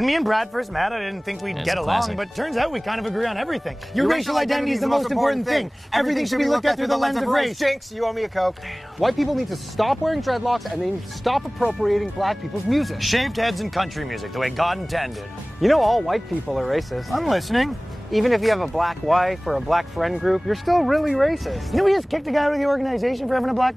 When me and Brad first met, I didn't think we'd get along, but turns out we kind of agree on everything. Your, racial identity is the most important thing. Everything should be looked at through the lens of race. Jinx, you owe me a Coke. White people need to stop wearing dreadlocks and they need to stop appropriating black people's music. Shaved heads and country music, the way God intended. You know all white people are racist. I'm listening. Even if you have a black wife or a black friend group, you're still really racist. You know, we just kicked a guy out of the organization for having a black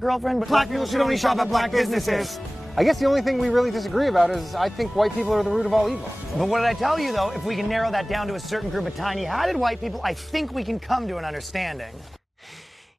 girlfriend, but black people should only shop at black businesses. I guess the only thing we really disagree about is I think white people are the root of all evil. But what did I tell you, though? If we can narrow that down to a certain group of tiny hatted white people, I think we can come to an understanding.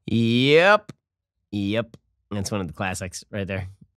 Yep. Yep. That's one of the classics right there.